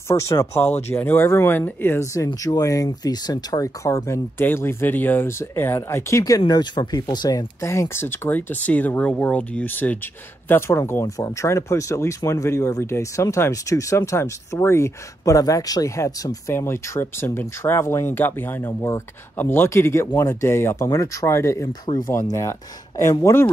First, an apology. I know everyone is enjoying the Centauri Carbon daily videos, and I keep getting notes from people saying, thanks, it's great to see the real world usage. That's what I'm going for. I'm trying to post at least one video every day, sometimes two, sometimes three, but I've actually had some family trips and been traveling and got behind on work. I'm lucky to get one a day up. I'm going to try to improve on that. And one of the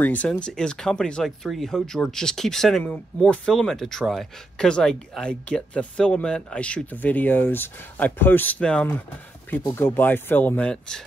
reasons is companies like 3D Hojor just keep sending me more filament to try because I, I get the filament, I shoot the videos, I post them, people go buy filament.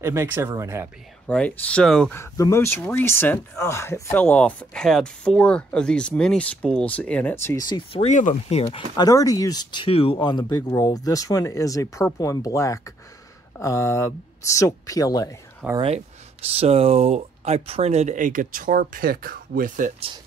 It makes everyone happy, right? So the most recent, oh, it fell off, had four of these mini spools in it. So you see three of them here. I'd already used two on the big roll. This one is a purple and black uh, silk PLA, all right? So I printed a guitar pick with it.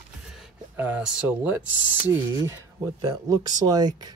Uh, so let's see what that looks like.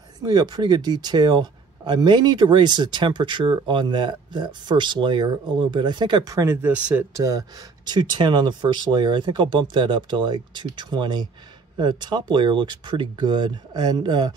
I think we got pretty good detail. I may need to raise the temperature on that, that first layer a little bit. I think I printed this at uh, 210 on the first layer. I think I'll bump that up to like 220. The top layer looks pretty good. And uh,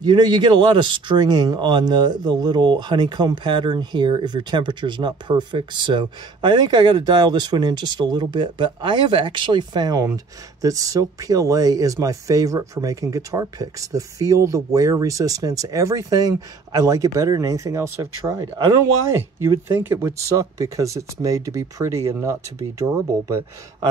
you know, you get a lot of stringing on the, the little honeycomb pattern here if your temperature is not perfect. So I think I got to dial this one in just a little bit. But I have actually found that Silk PLA is my favorite for making guitar picks. The feel, the wear resistance, everything, I like it better than anything else I've tried. I don't know why. You would think it would suck because it's made to be pretty and not to be durable, but I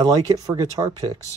like it for guitar picks.